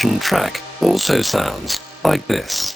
production track also sounds like this,